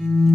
Ah,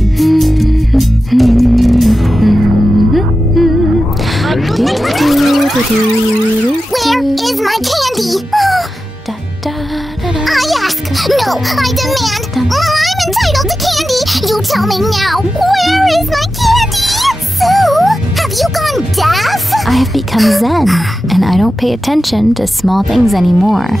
attention to small things anymore. A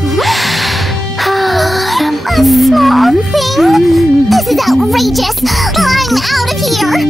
small thing? This is outrageous. I'm out of here.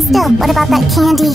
Still, what about that candy?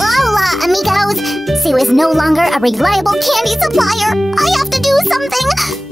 Hola, amigos. Sue is no longer a reliable candy supplier. I have to do something.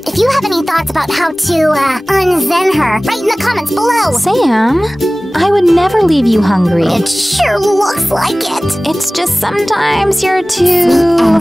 If you have any thoughts about how to uh, unzen her, write in the comments below. Sam, I would never leave you hungry. It sure looks like it. It's just sometimes you're too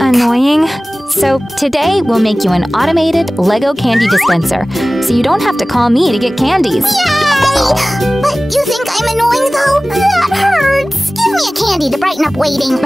annoying. So today we'll make you an automated Lego candy dispenser, so you don't have to call me to get candies. Yay! But you think I'm annoying though? That hurts. Give me a candy to brighten up waiting.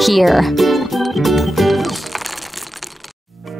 Here.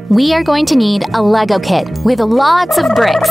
We are going to need a Lego kit with lots of bricks,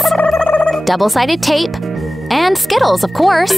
double-sided tape, and Skittles, of course.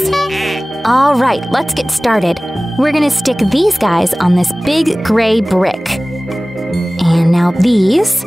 All right, let's get started. We're gonna stick these guys on this big gray brick. And now these.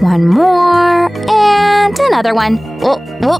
One more, and another one. Oh, oh,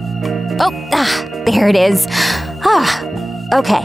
oh, ah, there it is. Ah, okay.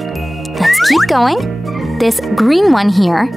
Let's keep going. This green one here,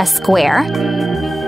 a square,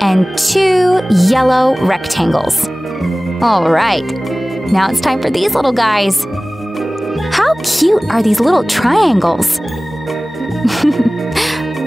and two yellow rectangles. All right, now it's time for these little guys. How cute are these little triangles?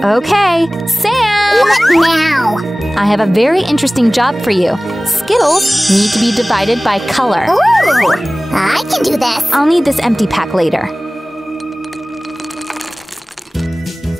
okay, Sam! what now? I have a very interesting job for you. Skittles need to be divided by color. Ooh, I can do this. I'll need this empty pack later.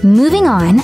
Moving on,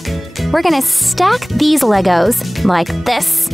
we're gonna stack these Legos like this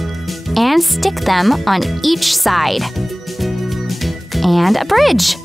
and stick them on each side. And a bridge.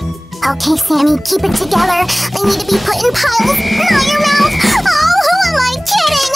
Okay, Sammy, keep it together. They need to be put in piles, not your mouth. Oh, who am I kidding?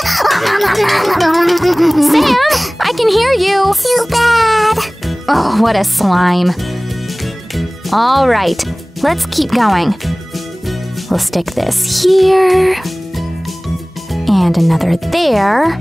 Sam, I can hear you. Too bad. Oh, what a slime. All right, let's keep going. We'll stick this here. And another there.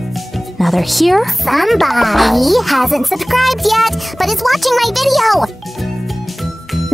Another here. Somebody hasn't subscribed yet, but is watching my video.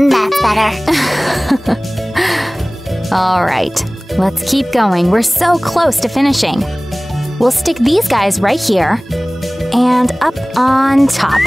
That's better. All right, let's keep going. We're so close to finishing. We'll stick these guys right here and up on top.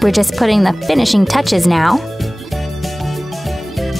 We're just putting the finishing touches now.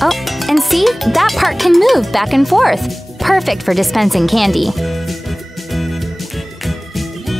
Oh, and see, that part can move back and forth. Perfect for dispensing candy.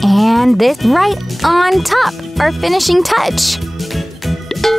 And this right on top, our finishing touch.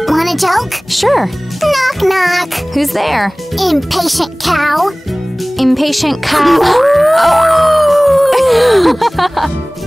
Want a joke? Sure, Knock, knock. who's there? Impatient cow. Impatient cow.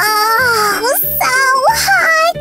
Oh, so hot.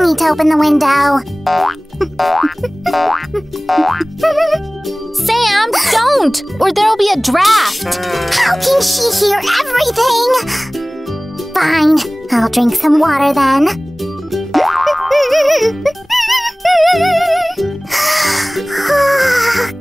I need to open the window. Sam, don't! Or there'll be a draft! How can she hear everything? Fine, I'll drink some water then.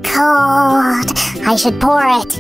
Cold. I should pour it.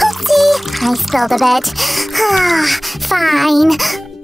Oopsie, I spilled a bit. Fine.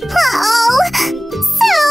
Oh, Sue!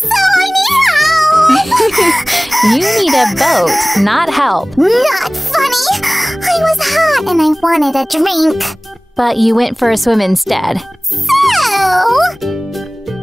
Sue, I need help! You need a boat, not help. Not funny! I was hot and I wanted a drink. But you went for a swim instead. So,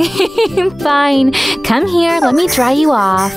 Fine. Come here, let me dry you off.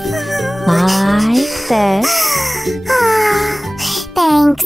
Like this. thanks,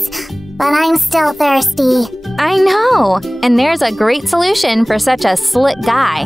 but I'm still thirsty. I know! And there's a great solution for such a slick guy.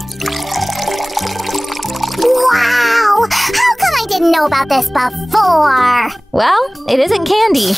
Wow! How come I didn't know about this before? Well, it isn't candy.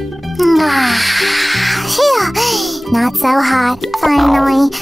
Phew. not so hot, finally.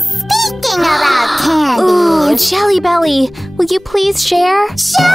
Speaking about candy... Ooh. Jelly Belly, will you please share? Sure!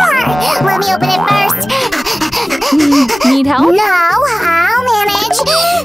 Let me open it first. Hmm, need help? No, I'll manage. Oh!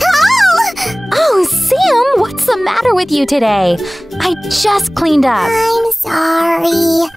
Oh, Sam, what's the matter with you today? I just cleaned up. I'm sorry.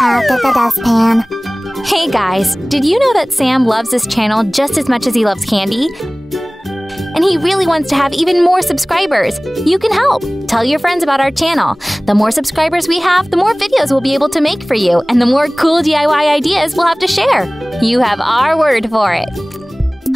I'll get the dustpan. Hey guys, did you know that Sam loves this channel just as much as he loves candy? And he really wants to have even more subscribers. You can help. Tell your friends about our channel. The more subscribers we have, the more videos we'll be able to make for you, and the more cool DIY ideas we'll have to share. You have our word for it.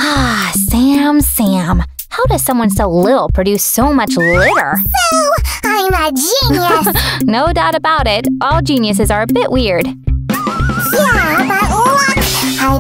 Ah, Sam, Sam. How does someone so little produce so much litter? So, I'm a genius. No doubt about it, all geniuses are a bit weird.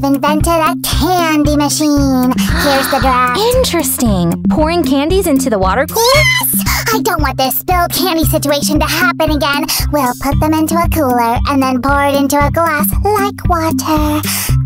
Yeah, but look! I've invented a candy machine. Here's the draft. Interesting. Pouring candies into the water cooler? Yes! I don't want this spilled candy situation to happen again. We'll put them into a cooler and then pour it into a glass like water.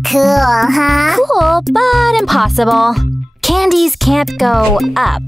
Cool, huh? Cool, but impossible. Candies can't go up,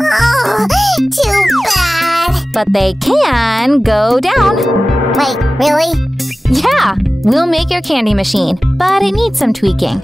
Oh, too bad. but they can go down. Wait, really? Yeah, we'll make your candy machine, but it needs some tweaking.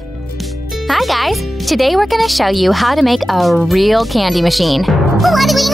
Hi guys! Today we're gonna show you how to make a real candy machine. What do we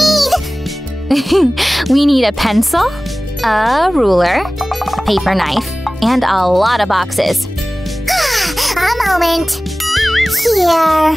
need? we need a pencil, a ruler, a paper knife, and a lot of boxes. a moment. Here.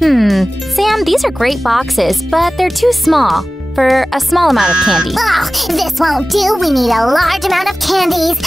Hmm, Sam, these are great boxes, but they're too small for a small amount of candy. Oh, this won't do. We need a large amount of candies.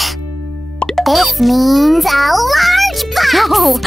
This means a large box. Oh!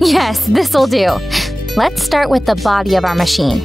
Yes, this'll do. Let's start with the body of our machine.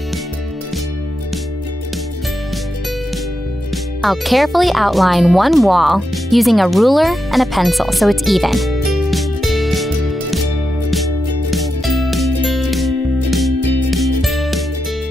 I'll carefully outline one wall using a ruler and a pencil so it's even.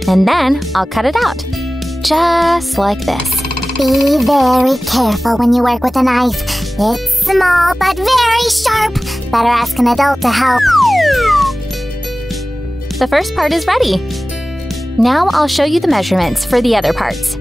And then I'll cut it out. Just like this. Be very careful when you work with a knife. It's small but very sharp. Better ask an adult to help. The first part is ready. Now I'll show you the measurements for the other parts.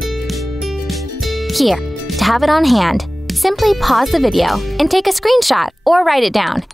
Here, to have it on hand, simply pause the video and take a screenshot or write it down.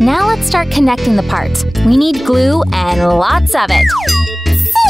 Now let's start connecting the parts. We need glue and lots of it.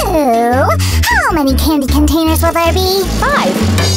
So, how many candy containers will there be? Five.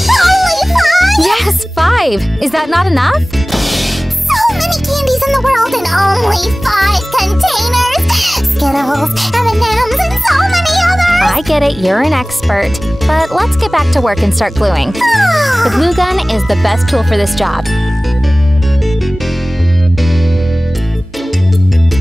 Only five? Yes, five. Is that not enough? So many candies in the world and only five containers. Skittles, M&Ms, and so many others. I get it, you're an expert. But let's get back to work and start gluing. Ah. The glue gun is the best tool for this job.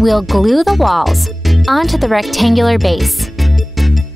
We'll glue the walls onto the rectangular base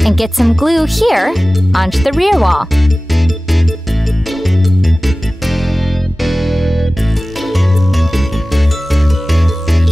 and get some glue here onto the rear wall.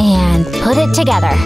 And put it together.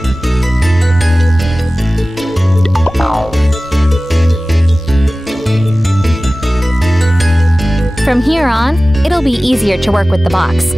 From here on, it'll be easier to work with the box.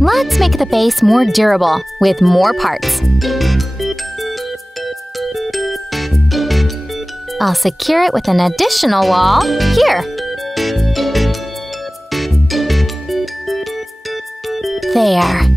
Let's make the base more durable with more parts. I'll secure it with an additional wall here. There.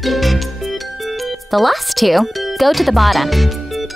The last two go to the bottom.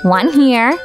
One here.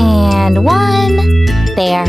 And one there.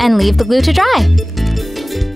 And leave the glue to dry.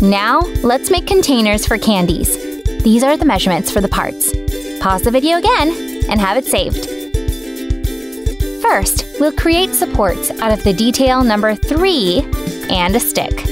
Now, let's make containers for candies. These are the measurements for the parts. Pause the video again and have it saved. First, we'll create supports out of the detail number 3 and a stick.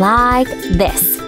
Like this.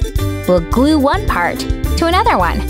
We'll glue one part to another one.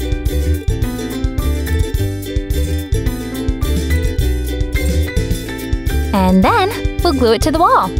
And then we'll glue it to the wall.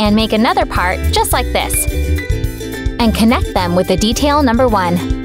And make another part just like this. And connect them with the detail number 1.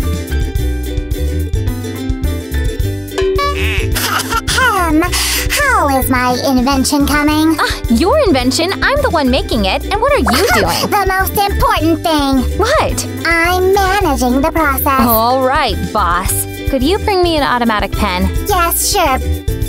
hell is my invention coming? Uh, your invention? I'm the one making it, and what are you doing? the most important thing. What? I'm managing the process. All right, boss. Could you bring me an automatic pen? Yes, sure.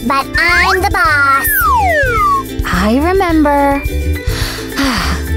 But I'm the boss. I remember.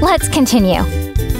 Let's continue.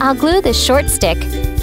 I'll glue the short stick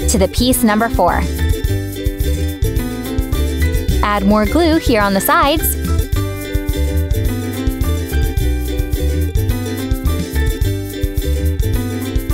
to the piece number four. Add more glue here on the sides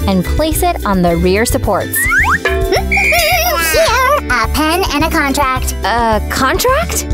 And place it on the rear supports. Here, a pen and a contract. A contract?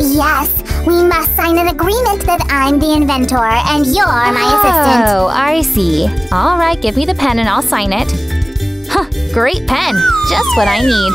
Yes, we must sign an agreement that I'm the inventor and you're my oh, assistant. Oh, I see. All right, give me the pen and I'll sign it. Huh, great pen. Just what I need.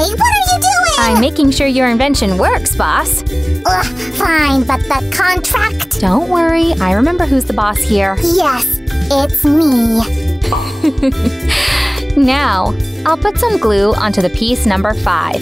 Hey, what are you doing? I'm making sure your invention works, boss. Ugh, fine, but the contract? Don't worry, I remember who's the boss here. Yes, it's me. Now, I'll put some glue onto the piece number five.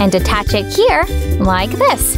And attach it here, like this.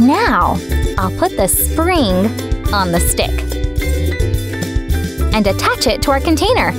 Now, I'll put the spring on the stick. And attach it to our container.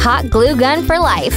Hot glue gun for life.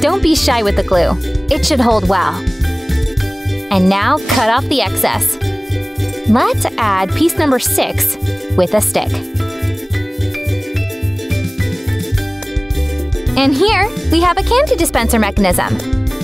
Don't be shy with the glue. It should hold well. And now cut off the excess. Let's add piece number six with a stick. And here, we have a candy dispenser mechanism.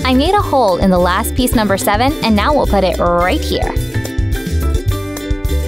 I made a hole in the last piece number seven, and now we'll put it right here.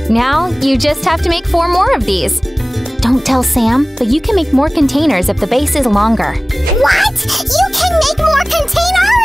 Now, you just have to make four more of these. Don't tell Sam, but you can make more containers if the base is longer. What? You can make more containers?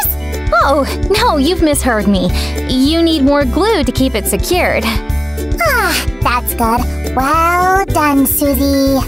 Oh, no, you've misheard me. You need more glue to keep it secured. Ah, that's good. Well done, Susie.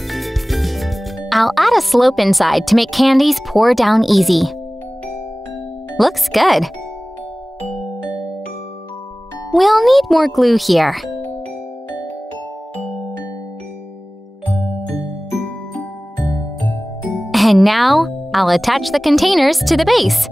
I'll add a slope inside to make candies pour down easy. Looks good. We'll need more glue here. And now, I'll attach the containers to the base.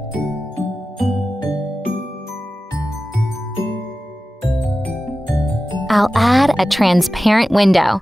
I'll add a transparent window.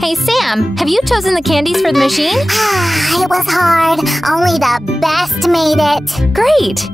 Hey Sam, have you chosen the candies for the machine? Ah, it was hard. Only the best made it. Great!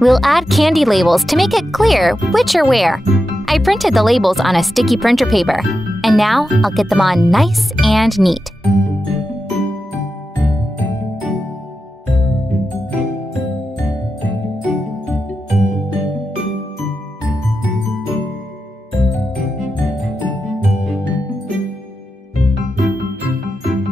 We'll add candy labels to make it clear which are where. I printed the labels on a sticky printer paper, and now I'll get them on nice and neat.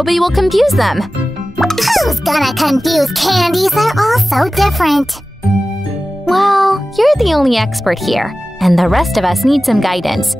Nobody will confuse them. Who's gonna confuse candies? They're all so different. Well, you're the only expert here, and the rest of us need some guidance.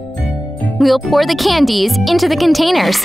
We'll pour the candies into the containers.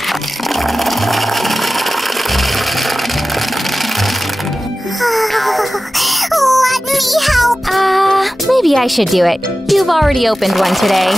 Let me help. Ah, uh, maybe I should do it. You've already opened one today.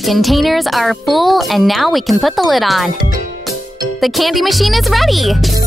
The containers are full, and now we can put the lid on. The candy machine is ready!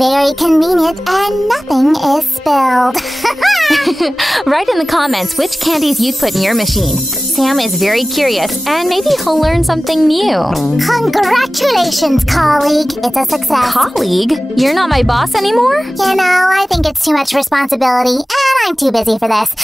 Very convenient, and nothing is spilled. Write in the comments which candies you'd put in your machine. Sam is very curious, and maybe he'll learn something new. Congratulations, colleague. It's a success. Colleague, you're not my boss anymore? You know, I think it's too much responsibility, and I'm too busy for this.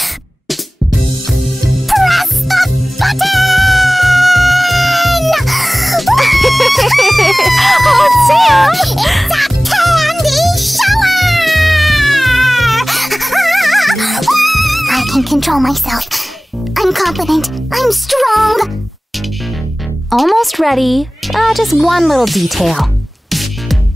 Press the button! oh, Sam! can control myself. I'm confident. I'm strong. Almost ready. Uh, just one little detail.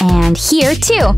And here too.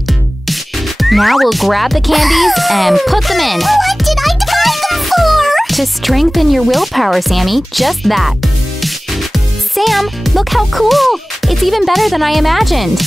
Now we'll grab the candies and put them in. What did I divide them for? To strengthen your willpower, Sammy. Just that. Sam, look how cool! It's even better than I imagined.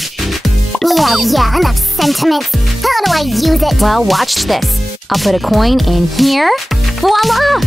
Yeah, yeah, enough sentiments. How do I use it? Well, watch this. I'll put a coin in here. Voila!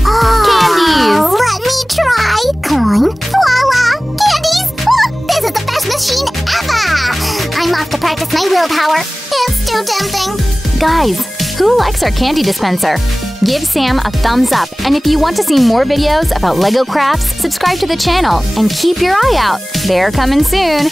Oh, Let me try. Coin. Voila. Candies. Oh, this is the best machine ever. I'm off to practice my willpower. It's too tempting. Guys, who likes our candy dispenser? Give Sam a thumbs up, and if you want to see more videos about LEGO crafts, subscribe to the channel and keep your eye out. They're coming soon.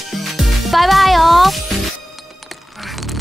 Bye-bye, all!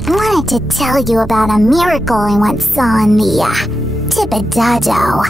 I wanted to tell you about a miracle I once saw in the, uh, Tipidado.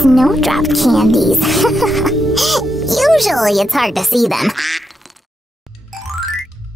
Snowdrop candies. Usually it's hard to see them.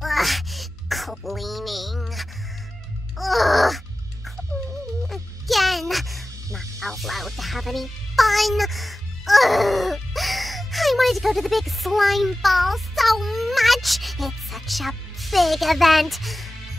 Ugh, cleaning. Ugh, cleaning again. Not out loud to have any fun. Ugh. I wanted to go to the big slime ball so much. It's such a big event.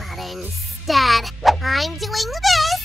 But instead, I'm doing this.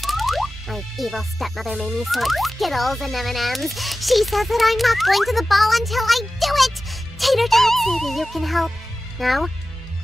My evil stepmother made me sort Skittles and M&Ms. She says that I'm not going to the ball until I do it. Tater Tots, maybe you can help. No?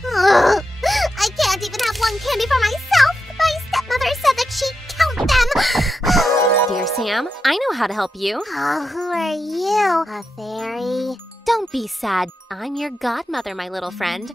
Ugh, I can't even have one candy for myself. My stepmother said that she'd count them. Dear Sam, I know how to help you. Oh, who are you? A fairy? Don't be sad. I'm your godmother, my little friend.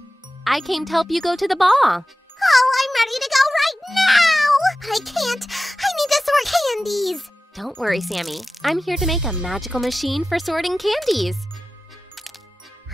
I came to help you go to the ball. Oh, I'm ready to go right now! But I can't. I need to sort candies. Don't worry, Sammy. I'm here to make a magical machine for sorting candies.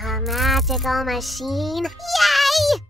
A magical machine? Yay!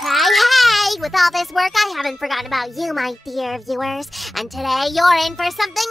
Hey, hey! With all this work, I haven't forgotten about you, my dear viewers. And today, you're in for something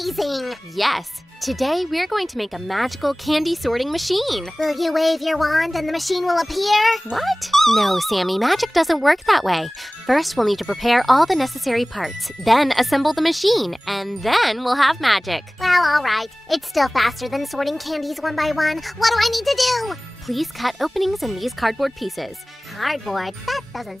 amazing! Yes, today we're going to make a magical candy sorting machine. Will you wave your wand and the machine will appear? What? No, Sammy, magic doesn't work that way. First, we'll need to prepare all the necessary parts, then assemble the machine, and then we'll have magic. Well, alright. It's still faster than sorting candies one by one. What do I need to do? Please cut openings in these cardboard pieces. Cardboard? That doesn't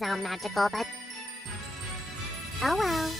sound magical, but. Oh well.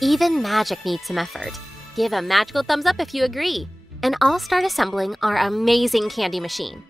Even magic needs some effort. Give a magical thumbs up if you agree. And I'll start assembling our amazing candy machine.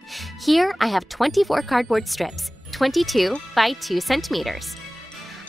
Here I have 24 cardboard strips, 22 by 2 centimeters.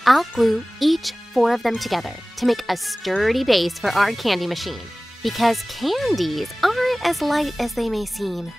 I'll glue each four of them together to make a sturdy base for our candy machine. Because candies aren't as light as they may seem.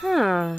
Hmm.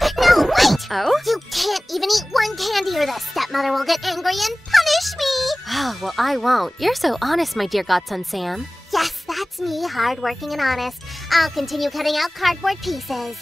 No, wait! Oh? You can't even eat one candy or the stepmother will get angry and punish me! Oh, well, I won't. You're so honest, my dear godson Sam. Yes, that's me, hardworking and honest. I'll continue cutting out cardboard pieces.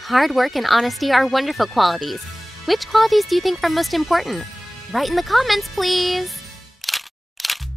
Hard work and honesty are wonderful qualities. Which qualities do you think are most important? Write in the comments, please.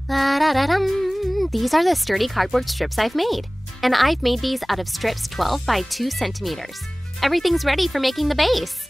Da-da-da-dum. These are the sturdy cardboard strips I've made. And I've made these out of strips 12 by 2 centimeters. Everything's ready for making the base.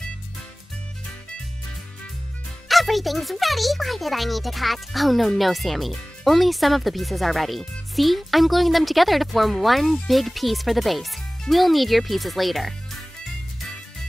Everything's ready! Why did I need to cut? Oh, no, no, Sammy. Only some of the pieces are ready. See, I'm gluing them together to form one big piece for the base. We'll need your pieces later.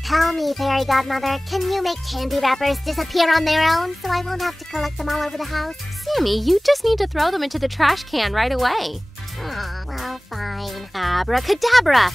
Tell me, Fairy Godmother, can you make candy wrappers disappear on their own so I won't have to collect them all over the house? Sammy, you just need to throw them into the trash can right away. Aw, well, fine. Abracadabra!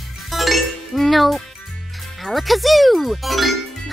Nope. Alakazoo!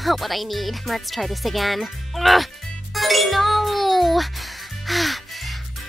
Not what I need. Let's try this again. Ugh. No! Ah!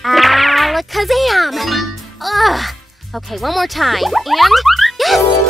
Alakazam! Ugh. Okay, one more time. And yes!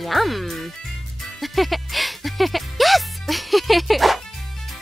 Yum! yes!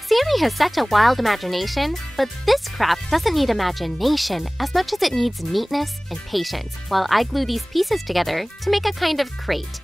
Sammy has such a wild imagination, but this craft doesn't need imagination as much as it needs neatness and patience while I glue these pieces together to make a kind of crate.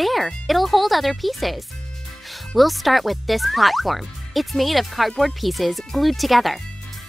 There, it'll hold other pieces. We'll start with this platform. It's made of cardboard pieces glued together.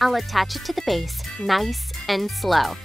I'll attach it to the base, nice and slow.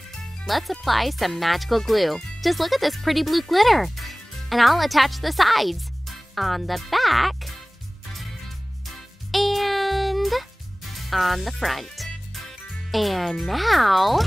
Let's apply some magical glue. Just look at this pretty blue glitter. And I'll attach the sides. On the back, and on the front. And now,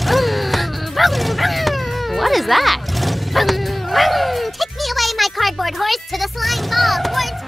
What is that? Cardboard horse, to the slime ball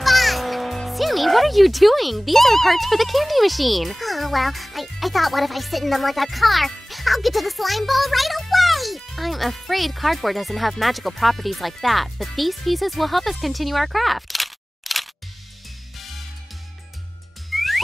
fun! Sammy, what are you doing? These are parts for the candy machine. Oh, well, I, I thought what if I sit in them like a car? I'll get to the slime ball right away! I'm afraid cardboard doesn't have magical properties like that, but these pieces will help us continue our craft.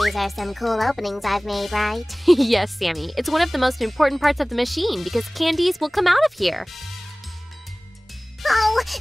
These are some cool openings I've made, right? yes, Sammy. It's one of the most important parts of the machine because candies will come out of here.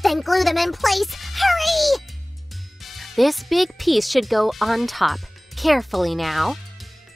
Then glue them in place! Hurry! This big piece should go on top. Carefully now.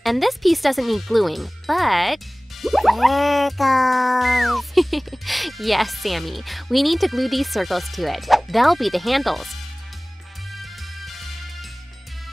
And this piece doesn't need gluing, but... Circles! yes, Sammy. We need to glue these circles to it. They'll be the handles.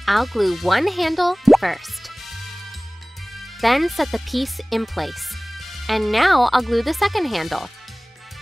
I'll glue one handle first. Then set the piece in place. And now I'll glue the second handle.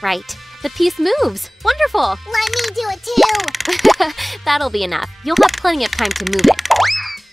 Right, the piece moves. Wonderful! Let me do it too! That'll be enough. You'll have plenty of time to move it.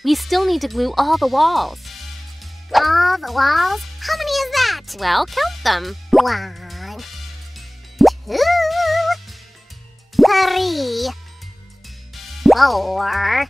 We still need to glue all the walls. All the walls? How many is that? Well, count them. One, two, three, four,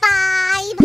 five,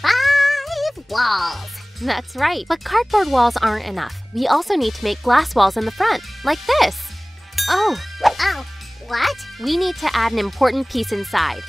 five walls. That's right. But cardboard walls aren't enough. We also need to make glass walls in the front, like this. Oh, Oh, what? we need to add an important piece inside.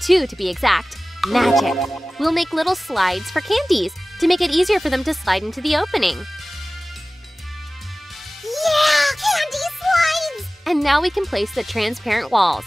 Two to be exact. Magic. We'll make little slides for candies to make it easier for them to slide into the opening. Yeah, candy slides! And now we can place the transparent walls.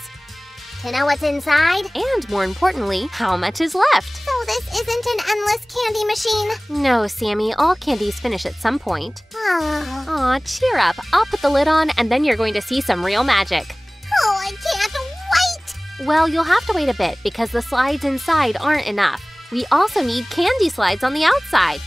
To know what's inside? And more importantly, how much is left. So this isn't an endless candy machine? No, Sammy, all candies finish at some point. Oh, Aw, cheer up. I'll put the lid on and then you're going to see some real magic. oh I can't wait! Well, you'll have to wait a bit because the slides inside aren't enough. We also need candy slides on the outside.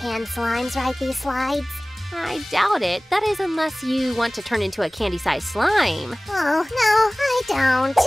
Can slimes ride these slides? I doubt it. That is, unless you want to turn into a candy sized slime. Oh, no, I don't.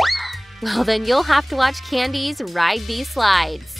Well, then you'll have to watch candies ride these slides.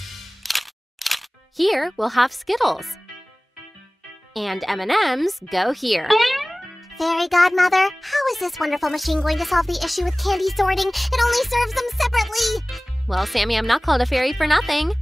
Here we'll have Skittles. And M&Ms go here. Fairy Godmother, how is this wonderful machine going to solve the issue with candy sorting? It only serves them separately. Well, Sammy, I'm not called a fairy for nothing.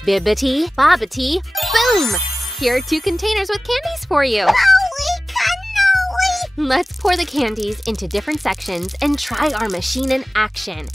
Bibbity, bobbity, boom! Here are two containers with candies for you. Holy cannoli! Let's pour the candies into different sections and try our machine in action.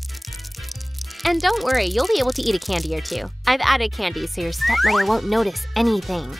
And don't worry, you'll be able to eat a candy or two. I've added candy so your stepmother won't notice anything.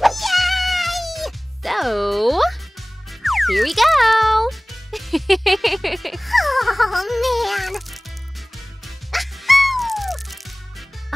Yay! So, here we go! Oh, man.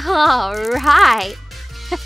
All right. No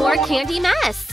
more candy mess.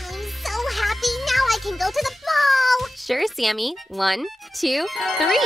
I'm so happy now I can go to the ball. Sure, Sammy. One, two, three.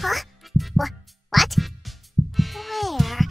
Huh? What? What? Where?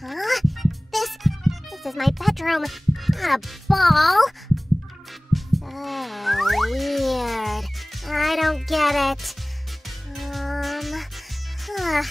Huh? This, this is my bedroom, not a ball. So weird. I don't get it. Um, huh.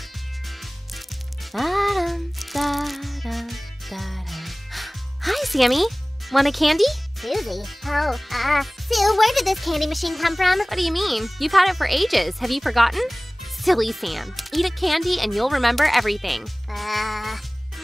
Da-dum, da-dum, da-dum. Hi, Sammy. Want a candy? Susie. Oh, uh, Sue, where did this candy machine come from? What do you mean? You've had it for ages. Have you forgotten? Silly Sam. Eat a candy and you'll remember everything. Uh,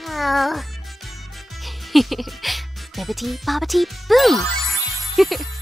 oh. Bibbity bobbity boom!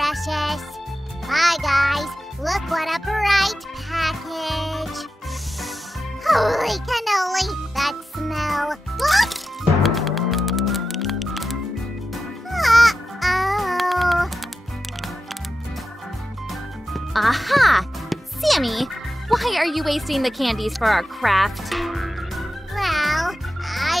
why are you wasting the candies for our craft? Well, I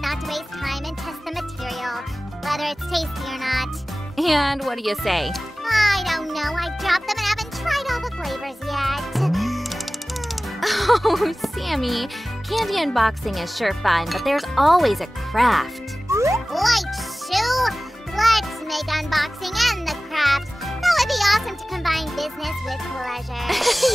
not to waste time and test the material, whether it's tasty or not. And what do you say? I don't know. I've dropped them and haven't tried all the flavors yet. Oh, Sammy, candy unboxing is sure fun, but there's always a craft.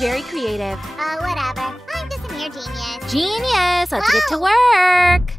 Very creative. uh, whatever. I'm just a mere genius. Genius! Let's get to work!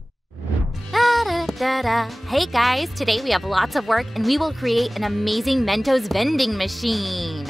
Da, da, da, da. Hey guys, today we have lots of work and we will create an amazing Mentos vending machine.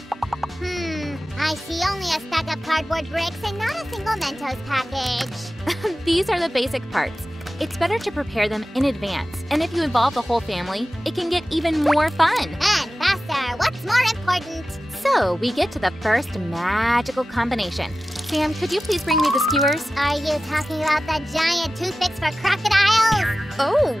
Hmm, I see only a stack of cardboard bricks and not a single Mentos package. These are the basic parts. It's better to prepare them in advance, and if you involve the whole family, it can get even more fun. And faster, what's more important? So, we get to the first magical combination. Sam, could you please bring me the skewers? Are you talking about the giant toothpicks for crocodiles? Oh,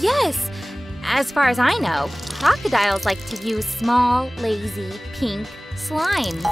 yes! As far as I know, crocodiles like to use small, lazy, pink slimes.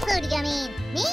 Who do you mean? Me?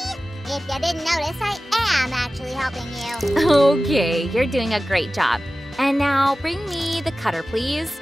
If you didn't notice, I am actually helping you. Okay, you're doing a great job. And now bring me the cutter, please.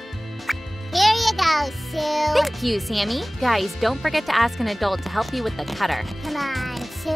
You go, Sue. Thank you, Sammy. Guys, don't forget to ask an adult to help you with the cutter. Come on, Sue.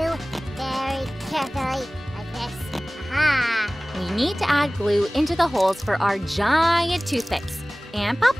Very carefully, like this. Aha. We need to add glue into the holes for our giant toothpicks. And pop.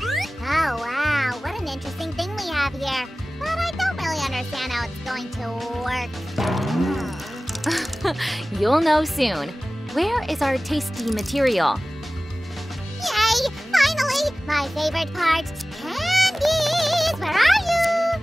Oh, wow. What an interesting thing we have here. But I don't really understand how it's going to work. You'll know soon. Where is our tasty material? Yay! Finally! My favorite part. Candies! Where are you?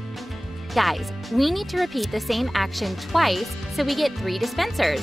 Guys, we need to repeat the same action twice so we get three dispensers.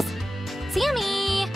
Sammy!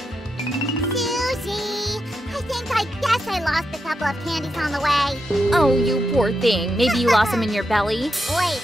Susie! I think I guess I lost a couple of candies on the way. Oh, you poor thing. Maybe you lost them in your belly. Wait,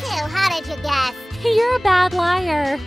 Sue, how did you guess? You're a bad liar.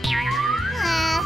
Uh,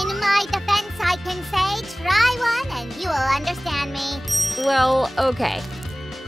in my defense, I can say try one and you will understand me. Well, okay.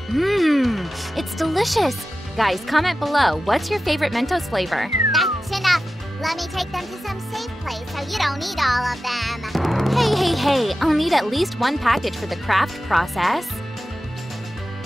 Mmm, it's delicious. Guys, comment below. What's your favorite Mentos flavor? That's enough. Let me take them to some safe place so you don't need all of them. Hey, hey, hey, I'll need at least one package for the craft process.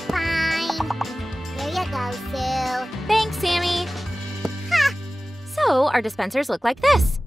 Fine. Here you go, Sue. Thanks, Sammy. So, our dispensers look like this.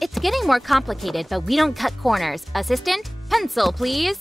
It's getting more complicated, but we don't cut corners. Assistant, pencil, please.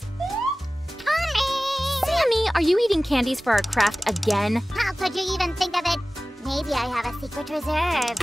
Coming! Sammy, are you eating candies for our craft again? How could you even think of it? Maybe I have a secret reserve.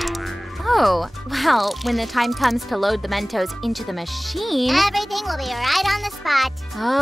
Oh, well, when the time comes to load the Mentos into the machine. Everything will be right on the spot.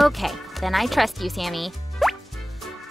Okay, then I trust you, Sammy.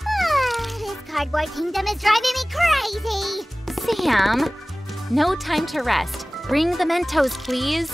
Ah, this cardboard kingdom is driving me crazy. Sam, no time to rest. Bring the Mentos, please.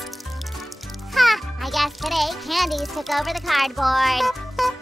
Ha! I guess today candies took over the cardboard.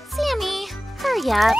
Sammy, hurry up.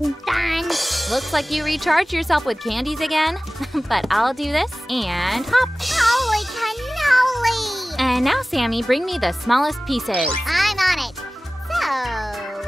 Done. Looks like you recharged yourself with candies again. but I'll do this and hop. Holy cannoli! And now, Sammy, bring me the smallest pieces. I'm on it. So,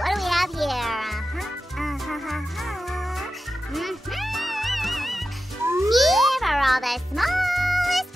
what do we have here? Uh-huh. Uh-huh. Mhm. Here are all the smallest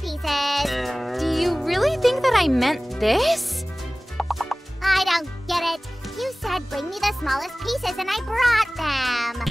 pieces. Do you really think that I meant this? I don't get it. You said bring me the smallest pieces and I brought them.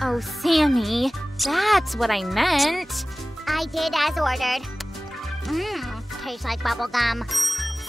Oh, Sammy, that's what I meant. I did as ordered. Mmm, tastes like bubble gum.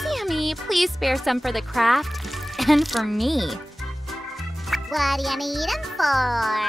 Sammy, please spare some for the craft and for me. What do you need them for?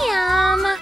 Sam!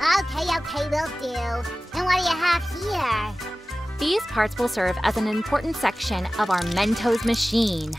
Okay, okay, we'll do. And what do you have here? These parts will serve as an important section of our Mentos machine.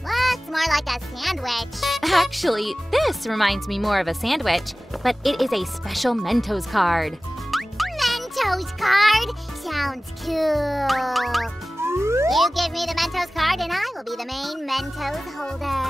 Looks more like a sandwich. Actually, this reminds me more of a sandwich, but it is a special Mentos card. Mentos card? Sounds cool. You give me the Mentos card and I will be the main Mentos holder.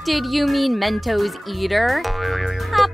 Did you mean Mentos eater? Hop.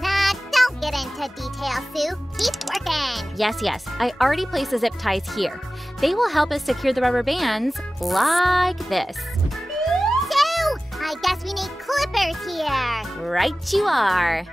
Nah, don't get into detail, Sue. Keep working. Yes, yes, I already placed the zip ties here. They will help us secure the rubber bands like this. Sue, I guess we need clippers here. Right you are.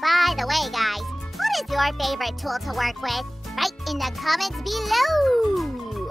By the way, guys, what What is your favorite tool to work with? Write in the comments below.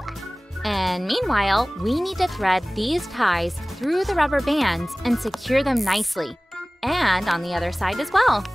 And meanwhile, we need to thread these ties through the rubber bands and secure them nicely. And on the other side as well.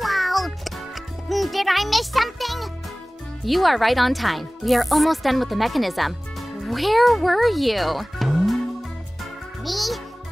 Wow. Did I miss something? You are right on time. We are almost done with the mechanism. Where were you? Me?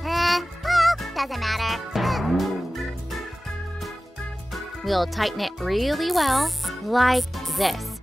Uh, well, doesn't matter. We'll tighten it really well, like this.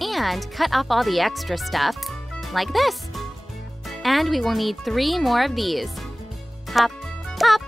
And cut off all the extra stuff, like this. And we will need three more of these. Hop, hop.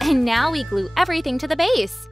And now we glue everything to the base.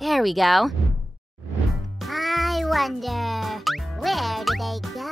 There we go. I wonder, where do they go?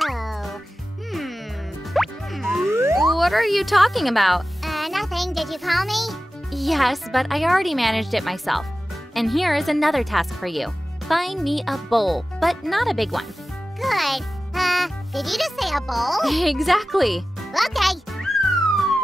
Hmm. hmm. What are you talking about? Uh, nothing. Did you call me? Yes, but I already managed it myself. And here is another task for you. Find me a bowl, but not a big one. Good. Uh, did you just say a bowl? exactly. Okay.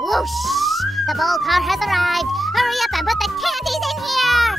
Whoosh! The bowl car has arrived. Hurry up and put the candies in here.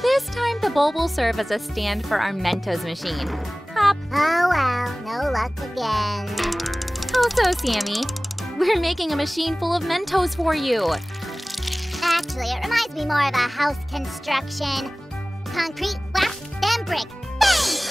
this time the bowl will serve as a stand for our Mentos machine. Hop. Oh well, no luck again. Also, Sammy? We're making a machine full of Mentos for you. Actually, it reminds me more of a house construction. Concrete, wax, then brick.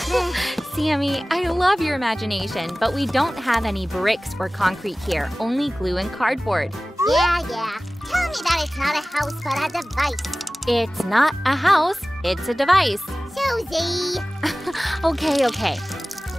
Bang! Sammy, I love your imagination, but we don't have any bricks or concrete here, only glue and cardboard. yeah, yeah. Tell me that it's not a house but a device. It's not a house, it's a device. Susie! Okay, okay.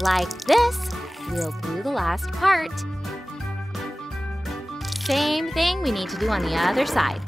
Like this, we'll glue the last part. Same thing we need to do on the other side.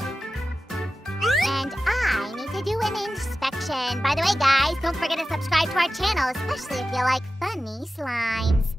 And I need to do an inspection. By the way, guys, don't forget to subscribe to our channel, especially if you like funny slimes.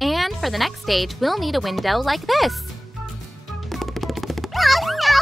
And for the next stage, we'll need a window like this. Oh no!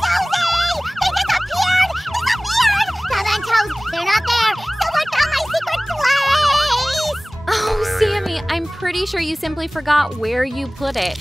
Susie! They disappeared! Disappeared! Mentos! They're not there! Someone found my secret place! Oh, Sammy, I'm pretty sure you simply forgot where you put it.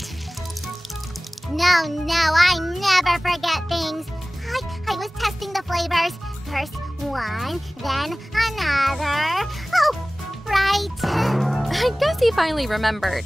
No, no, I never forget things. Flavors. First one, then another. Oh, right. I guess he finally remembered.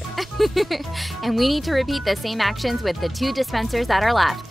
and we need to repeat the same actions with the two dispensers that are left.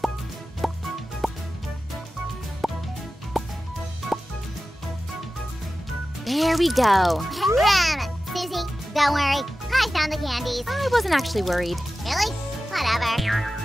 There we go. Um, Susie, don't worry. I found the candies. I wasn't actually worried. Really? Whatever.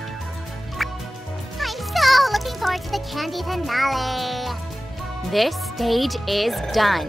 I'm so looking forward to the candy finale. This stage is done.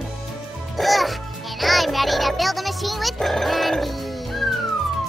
Ugh, and I'm ready to build a machine with candies.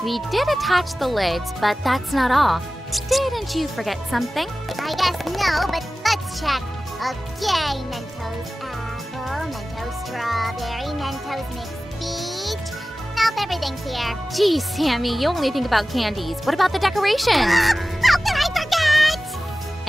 We did attach the lids, but that's not all. Didn't you forget something? I guess no, but let's check. Okay, Mentos apple, Mentos strawberry, Mentos mixed peach. Nope, everything's here. Gee, Sammy, you only think about candies. What about the decorations?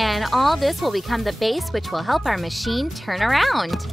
And all this will become the base which will help our machine turn around.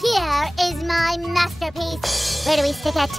Here is my masterpiece. Where do we stick it?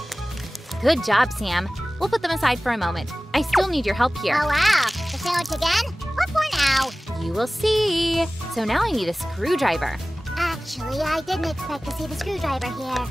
Good job, Sam. We'll put them aside for a moment. I still need your help here. Oh wow, the sandwich again? What for now? You will see. So now I need a screwdriver. Actually, I didn't expect to see the screwdriver here.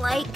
Like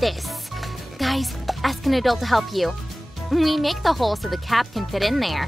this. Guys, ask an adult to help you. We make the hole so the cap can fit in there.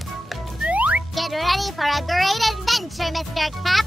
Get ready for a great adventure, Mr. Cap.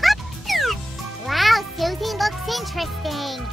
Hop. Wow, Susie looks interesting.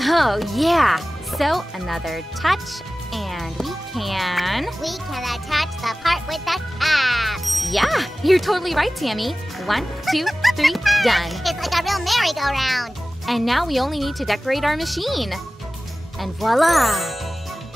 Oh, yeah. So another touch, and we can. We can attach the part with the cap. Yeah, you're totally right, Tammy. One, two, three, done. It's like a real merry-go-round. And now we only need to decorate our machine. And voila!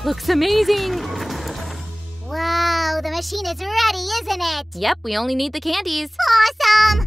Looks amazing! The machine is ready, isn't it? Yep, we only need the candies. Awesome!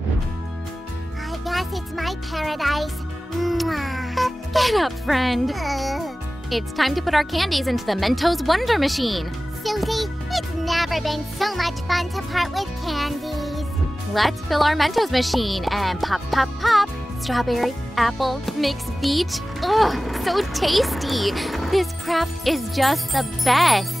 I guess it's my paradise. Mwah. Get up, friend. Ugh. It's time to put our candies into the Mentos Wonder Machine. Susie, it's never been so much fun to part with candies. Let's fill our Mentos machine and pop, pop, pop. Strawberry, apple, mixed beach. Ugh, so tasty. This craft is just the best.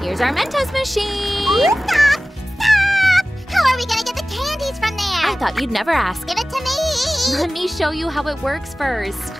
Here's our Mentos machine. Stop! Stop! How are we gonna get the candies from there? I thought you'd never ask. Give it to me! Let me show you how it works first.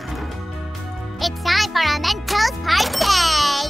It's time for a Mentos party!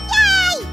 Yay!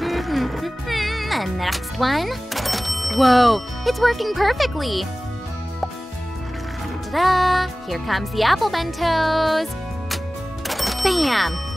Mm-hmm. and the next one. Whoa, it's working perfectly. Ta-da! Here comes the apple Mentos. Bam!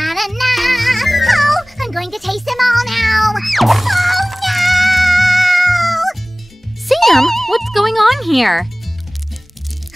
Oh, I'm going to taste them all now! Oh no! Sam, what's going on here?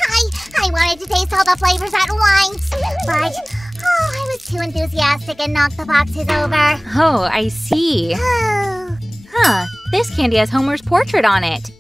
I, I wanted to taste all the flavors at once, but oh, I was too enthusiastic and knocked the boxes over. Oh, I see. Oh, Huh, this candy has Homer's portrait on it.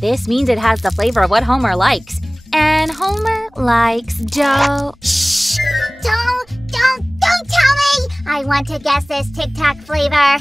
This means it has the flavor of what Homer likes. And Homer likes Joe. I want to guess this Tic Tac flavor.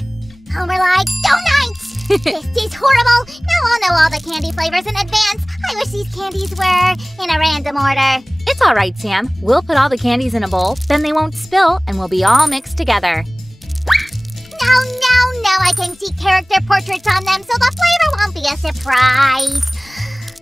Homer likes donuts! this is horrible! Now I'll know all the candy flavors in advance. I wish these candies were in a random order. It's all right, Sam. We'll put all the candies in a bowl, then they won't spill, and we'll be all mixed together. No, no, no, I can see character portraits on them, so the flavor won't be a surprise.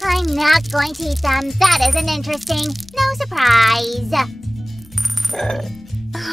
I'm not going to eat them. That isn't interesting. No surprise.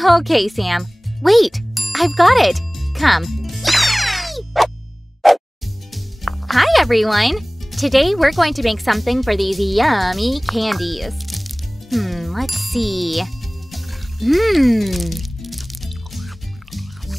Okay, Sam. Wait, I've got it. Come. Hi, everyone. Today we're going to make something for these yummy candies. Hmm, let's see. Mmm.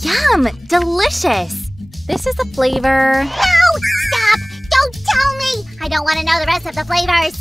Yum! Delicious! This is the flavor. No! Stop! Don't tell me! I don't want to know the rest of the flavors.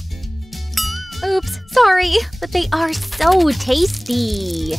Oops, sorry, but they are so tasty.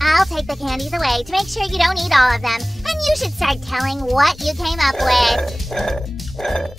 I'll take the candies away to make sure you don't eat all of them. And you should start telling what you came up with.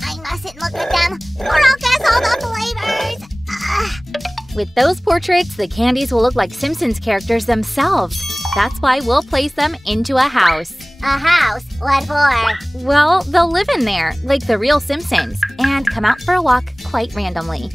I mustn't look at them, or I'll guess all the flavors. Ugh. With those portraits, the candies will look like Simpsons characters themselves. That's why we'll place them into a house. A house? What for? Well, they'll live in there, like the real Simpsons, and come out for a walk quite randomly.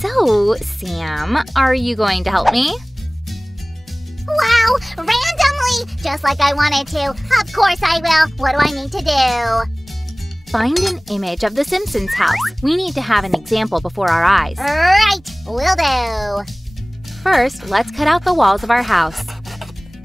So, Sam, are you going to help me? Wow! Randomly! Just like I wanted to. Of course I will. What do I need to do? Find an image of the Simpsons house. We need to have an example before our eyes. Right! Will do. First, let's cut out the walls of our house.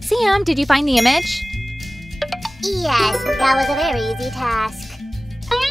Sam, did you find the image? Yes, that was a very easy task.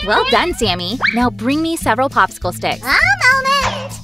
Well done, Sammy. Now bring me several popsicle sticks. A moment!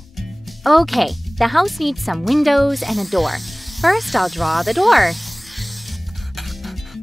Okay, the house needs some windows and a door. First, I'll draw the door.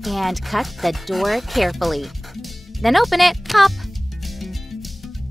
And cut the door carefully. Then open it, pop.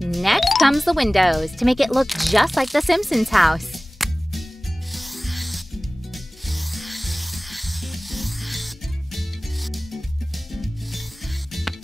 Next comes the windows to make it look just like the Simpsons house.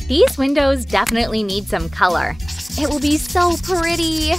These windows definitely need some color. It will be so pretty.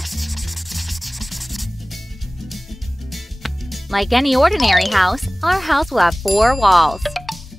Like any ordinary house, our house will have four walls.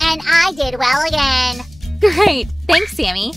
And I did well again. Great! Thanks, Sammy.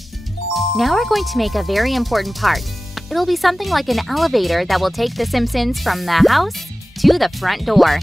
Now we're going to make a very important part. It'll be something like an elevator that will take the Simpsons from the house to the front door.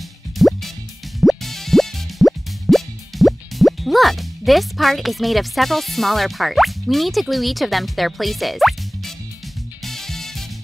Look, this part is made of several smaller parts. We need to glue each of them to their places.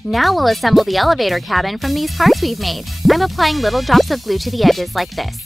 Now we'll assemble the elevator cabin from these parts we've made. I'm applying little drops of glue to the edges like this.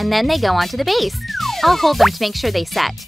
And then they go onto the base. I'll hold them to make sure they set.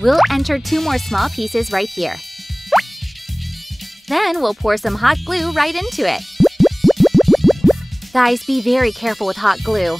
We'll enter two more small pieces right here. Then we'll pour some hot glue right into it. Guys, be very careful with hot glue.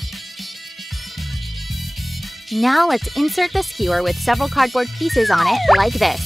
Now let's insert the skewer with several cardboard pieces on it like this.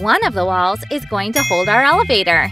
One of the walls is going to hold our elevator.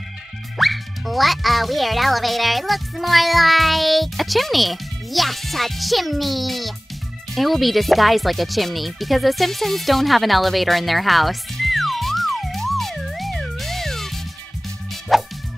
What a weird elevator. It looks more like. A chimney. Yes, a chimney. It will be disguised like a chimney because the Simpsons don't have an elevator in their house.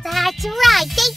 That's right, they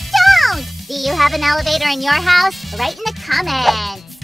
don't! Do you have an elevator in your house? Write in the comments.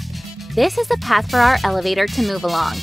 This is the path for our elevator to move along.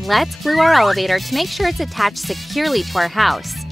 Let's glue our elevator to make sure it's attached securely to our house.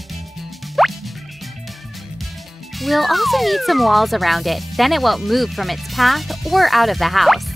We'll also need some walls around it, then it won't move from its path or out of the house.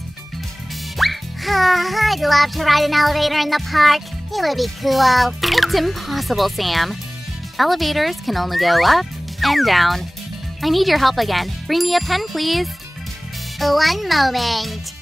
I'd love to ride an elevator in the park. It would be cool. It's impossible, Sam. Elevators can only go up and down. I need your help again. Bring me a pen, please. One moment.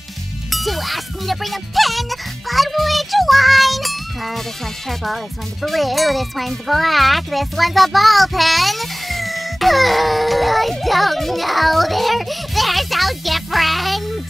Sue asked me to bring a pen, but which one? Oh, this one's purple, this one's blue, this one's black, this one's a ball pen. I don't know. They're they're so different.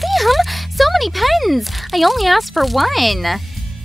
Sam, so many pens. I only asked for one.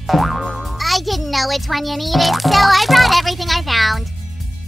I didn't know which one you needed, so I brought everything I found.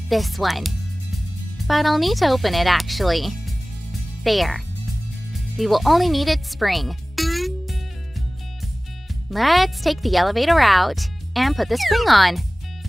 This one. But I'll need to open it actually. There. We will only need its spring. Let's take the elevator out and put the spring on.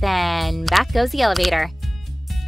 Then back goes the elevator.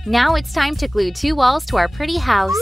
Now it's time to glue two walls to our pretty house.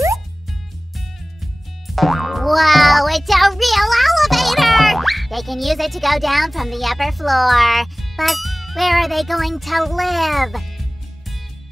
Whoa, it's a real elevator! They can use it to go down from the upper floor. But where are they going to live?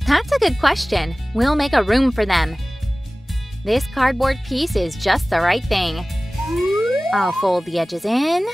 That's a good question. We'll make a room for them. This cardboard piece is just the right thing. I'll fold the edges in.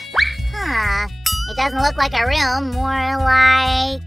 Huh. It doesn't look like a room, more like...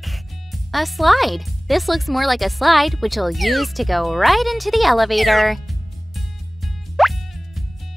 A slide. This looks more like a slide, which you'll use to go right into the elevator.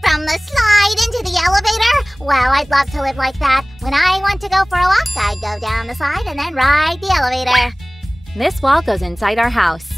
From the slide into the elevator? Well, I'd love to live like that. When I want to go for a walk, I'd go down the slide and then ride the elevator. This wall goes inside our house.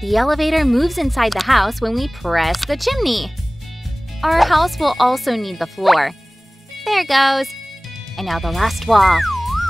The elevator moves inside the house when we press the chimney. Our house will also need the floor. There it goes. And now the last wall.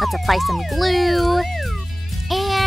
Let's apply some glue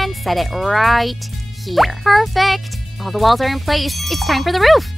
and set it right here. Perfect! All the walls are in place. It's time for the roof.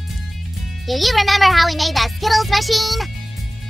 Do you remember how we made the Skittles machine?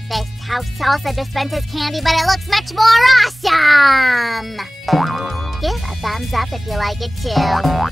This house also dispenses candy, but it looks much more awesome! Give a thumbs up if you like it too. Ah!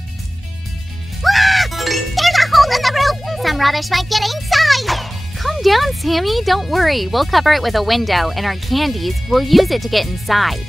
There's a hole in the roof! Some rubbish might get inside! Calm down, Sammy. Don't worry. We'll cover it with a window, and our candies, we'll use it to get inside.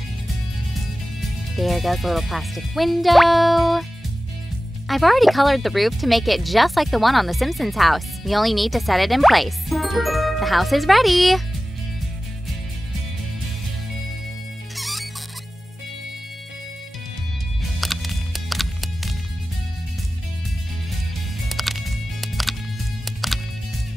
There goes a little plastic window. I've already colored the roof to make it just like the one on the Simpsons house. You only need to set it in place. The house is ready!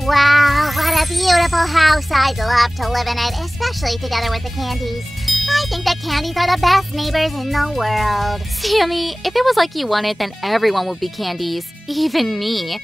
Wow, what a beautiful house. I'd love to live in it, especially together with the candies. I think that candies are the best neighbors in the world. Sammy, if it was like you wanted, then everyone would be candies. Even me.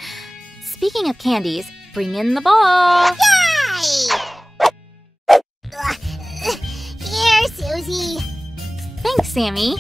Speaking of candies, bring in the ball. Yay! Here, Susie. Thanks, Sammy.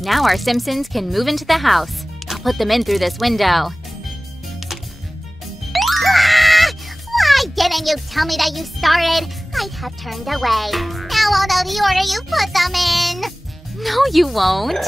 Now our Simpsons can move into the house. I'll put them in through this window. Ah! Why didn't you tell me that you started? I'd have turned away. Now I'll know the order you put them in. No, you won't.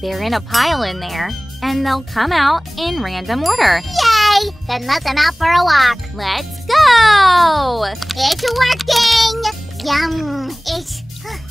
They're in a pile in there, and they'll come out in random order. Yay! Then let them out for a walk. Let's go! It's working! Yum! It's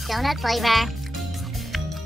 donut flavor.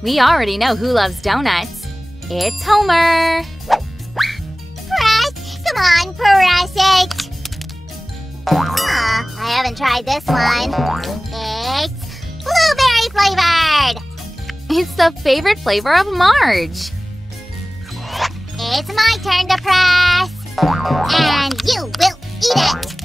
We already know who loves donuts. It's Homer! Press! Come on, press it! Huh, I haven't tried this one. It's blueberry flavored! It's the favorite flavor of Marge. It's my turn to press! And you will eat it!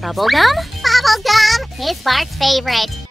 Bubblegum? Bubblegum! It's Bart's favorite.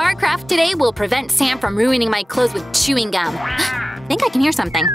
Our craft today will prevent Sam from ruining my clothes with chewing gum. I think I can hear something.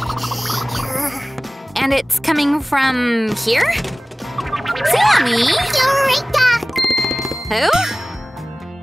And it's coming from here? Sammy! Eureka! Who?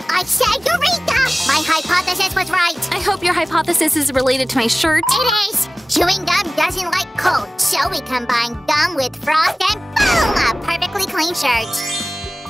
I said Eureka! My hypothesis was right. I hope your hypothesis is related to my shirt. It is! Chewing gum doesn't like cold, so we combine gum with frost and boom! A perfectly clean shirt.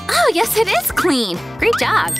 Oh, yes, it is clean. Great job.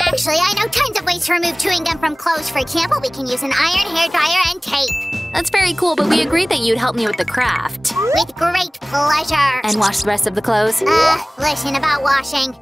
Actually, I know tons of ways to remove chewing gum from clothes. For example, we can use an iron, hair dryer, and tape. That's very cool, but we agreed that you'd help me with the craft. With great pleasure. And wash the rest of the clothes. Uh, listen about washing.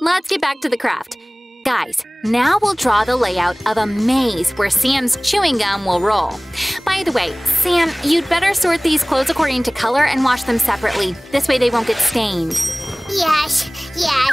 Let's get back to the craft. Guys, now we'll draw the layout of a maze where Sam's chewing gum will roll. By the way, Sam, you'd better sort these clothes according to color and wash them separately. This way they won't get stained. Yes, yes.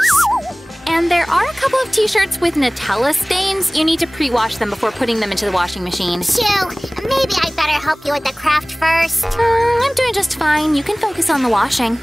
And there are a couple of t-shirts with Nutella stains. You need to pre-wash them before putting them into the washing machine. Shoo, maybe I better help you with the craft first. Uh, I'm doing just fine. You can focus on the washing.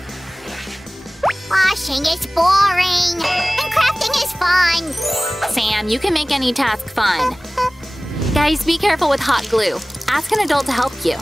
Washing is boring, and crafting is fun. Sam, you can make any task fun. Guys, be careful with hot glue. Ask an adult to help you.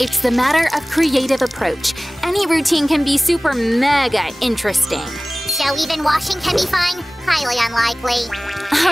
It's the matter of creative approach. Any routine can be super mega interesting. So even washing can be fun? Highly unlikely.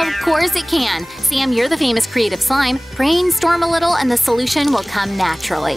Of course it can. Sam, you're the famous creative slime. Brainstorm a little and the solution will come naturally.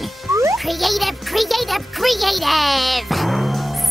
Creative, creative, creative!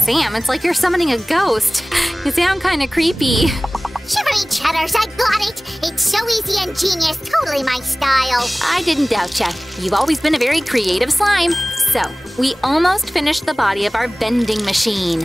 Sam, it's like you're summoning a ghost. You sound kind of creepy. Shivery cheddars, I got it! It's so easy and genius, totally my style. I didn't doubt ya. You've always been a very creative slime. So, we almost finished the body of our vending machine.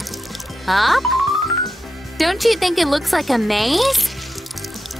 Up? Don't you think it looks like a maze?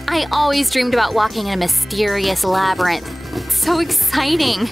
I always dreamed about walking in a mysterious labyrinth. So exciting!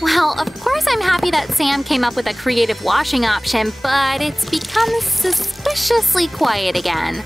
Well, of course I'm happy that Sam came up with a creative washing option, but it's become suspiciously quiet again.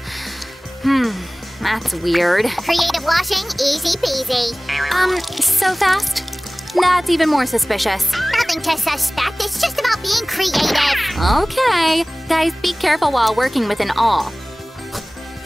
Hmm, that's weird. Creative washing, easy peasy. Um, so fast? That's even more suspicious. Nothing to suspect, it's just about being creative. Okay. Guys, be careful while working with an awl.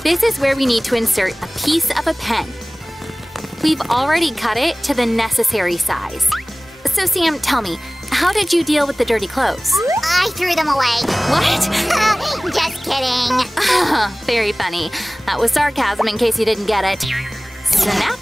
This is where we need to insert a piece of a pen. We've already cut it to the necessary size. So Sam, tell me, how did you deal with the dirty clothes? I threw them away. What? just kidding. Very funny. That was sarcasm in case you didn't get it. Snap.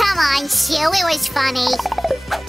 Come on, Shoo, it was funny.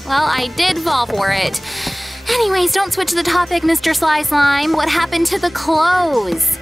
Well, I did fall for it. Anyways, don't switch the topic, Mr. Sly Slime. What happened to the clothes?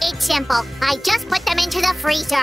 It's simple. I just put them into the freezer.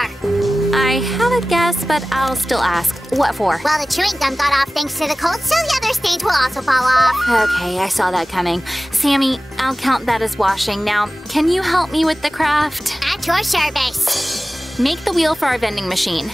I have a guess, but I'll still ask. What for? Well, the chewing gum got off thanks to the cold, so the other stains will also fall off. Okay, I saw that coming. Sammy, I'll count that as washing. Now, can you help me with the craft? At your service. Make the wheel for our vending machine.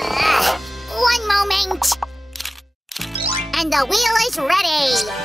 Ugh, one moment. And the wheel is ready.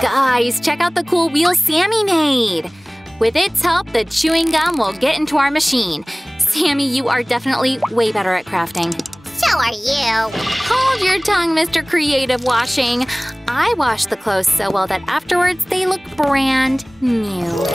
Guys, check out the cool wheel Sammy made. With its help, the chewing gum will get into our machine. Sammy, you are definitely way better at crafting. So are you. Hold your tongue, Mr. Creative Washing. I wash the clothes so well that afterwards they look brand new.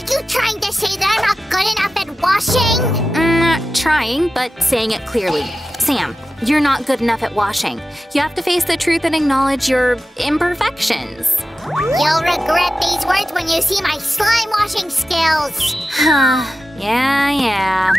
Are you trying to say that I'm not good enough at washing? Mm, trying, but saying it clearly. Sam, you're not good enough at washing. You have to face the truth and acknowledge your imperfections. You'll regret these words when you see my slime washing skills. Huh. yeah, yeah.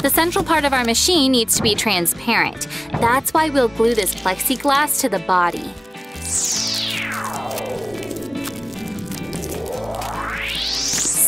The central part of our machine needs to be transparent. That's why we'll glue this plexiglass to the body.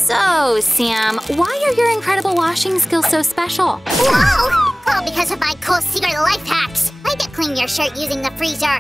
So, Sam, why are your incredible washing skills so special? Whoa! All because of my cool secret life hacks. I can clean your shirt using the freezer.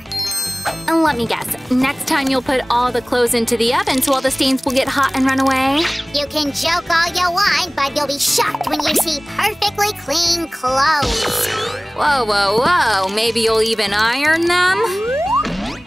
And let me guess, next time you'll put all the clothes into the oven so all the stains will get hot and run away? You can joke all you want, but you'll be shocked when you see perfectly clean clothes. Whoa, whoa, whoa. Maybe you'll even iron them?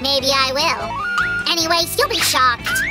Maybe I will. Anyways, you'll be shocked.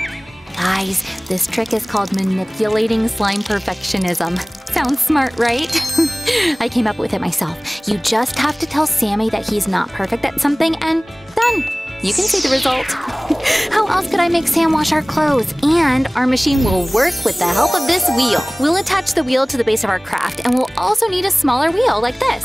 Guys, this trick is called manipulating slime perfectionism. Sounds smart, right? I came up with it myself. You just have to tell Sammy that he's not perfect at something and done. You can see the result. How else could I make Sam wash our clothes? And our machine will work with the help of this wheel. We'll attach the wheel to the base of our craft and we'll also need a smaller wheel like this.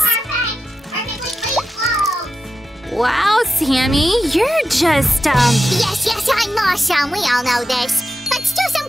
Wow, Sammy, you're just, um... Yes, yes, I'm awesome. We all know this.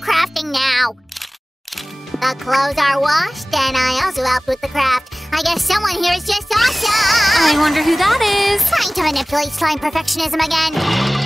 Let's do some crafting now. The clothes are washed, and I also helped with the craft. I guess someone here is just awesome! I wonder who that is. Trying to manipulate slime perfectionism again.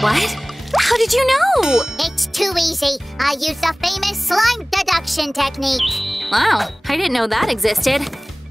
What? How did you know? It's too easy. I use the famous slime deduction technique. Wow, I didn't know that existed.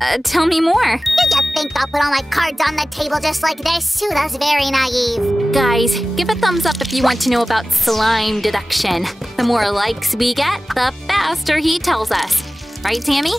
Uh, tell me more. Do you think I'll put all my cards on the table just like this? Ooh, that's very naive. Guys, give a thumbs up if you want to know about slime deduction. The more likes we get, the faster he tells us. Right, Sammy?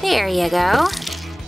There you go.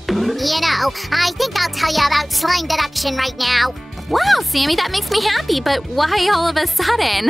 You know, I think I'll tell you about slime deduction right now. Wow, Sammy, that makes me happy, but why all of a sudden?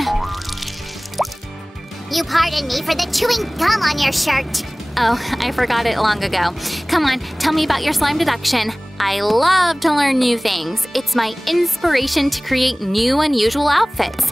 You pardon me for the chewing gum on your shirt. Oh, I forgot it long ago. Come on, tell me about your slime deduction. I love to learn new things. It's my inspiration to create new unusual outfits.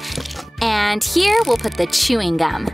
And here we'll put the chewing gum.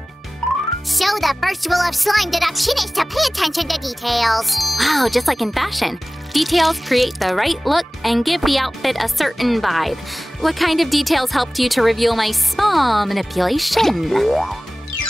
So the first rule of slime deduction is to pay attention to details. Wow, just like in fashion. Details create the right look and give the outfit a certain vibe. What kind of details helped you to reveal my small manipulation?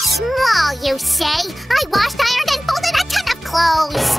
Small, you say? I washed, ironed, clothes.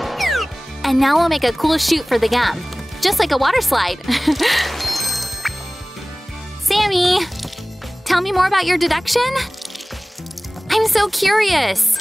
And now we'll make a cool chute for the gum. Just like a water slide. Sammy, tell me more about your deduction? I'm so curious.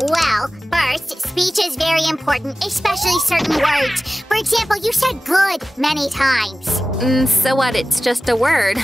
Well, first, speech is very important, especially certain words. For example, you said good many times. Mm, so what? It's just a word.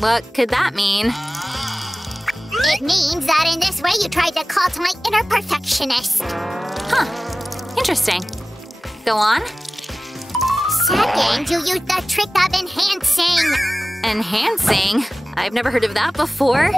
What could that mean? It means that in this way you tried to call to my inner perfectionist. Huh. Interesting. Go on. Second, you used the trick of enhancing. Enhancing? I've never heard of that before.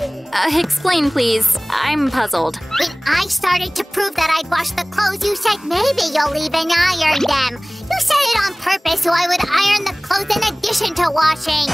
Uh, explain, please. I'm puzzled. When I started to prove that I'd washed the clothes, you said maybe you'll even iron them. You said it on purpose so I would iron the clothes in addition to washing.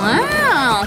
Wow.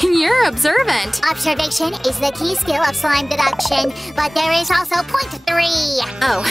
You're observant. Observation is the key skill of slime deduction, but there is also point three. Oh,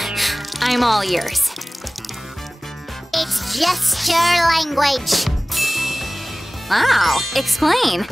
I'm all ears. It's gesture language. Wow. Explain.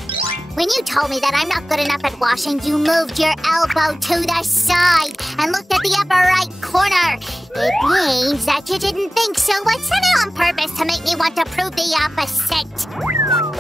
When you told me that I'm not good enough at washing, you moved your elbow to the side and looked at the upper right corner. It means that you didn't think so, but said it on purpose to make me want to prove the opposite.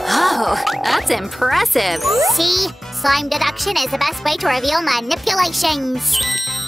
Oh, that's impressive. See? Slime deduction is the best way to reveal manipulations.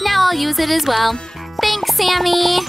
Now I'll use it as well. Thanks, Sammy.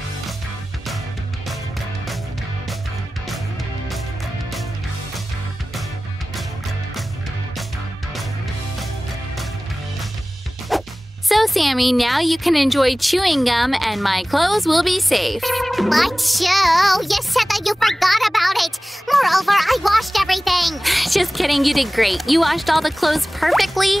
Now you can enjoy chewing gum and my clothes will be safe. But Joe, you said that you forgot about it. Moreover, I washed everything. Just kidding, you did great. You washed all the clothes perfectly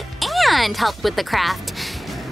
and helped with the craft.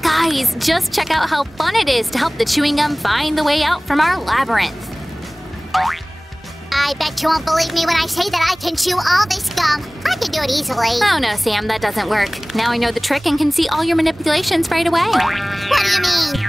Guys, just check out how fun it is to help the chewing gum find the way out from our labyrinth. I bet you won't believe me when I say that I can chew all this gum. I can do it easily. Oh no, Sam, that doesn't work. Now I know the trick and can see all your manipulations right away. What do you mean?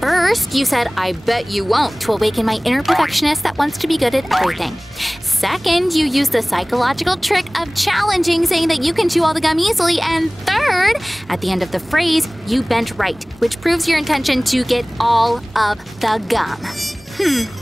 First, you said, I bet you won't, to awaken my inner perfectionist that wants to be good at everything. Second, you used the psychological trick of challenging, saying that you can chew all the gum easily. And third, at the end of the phrase, you bent right, which proves your intention to get all of the gum. Hmm.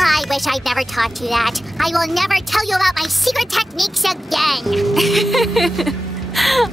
I wish I'd never taught you that. I will never tell you about my secret techniques again.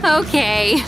Okay.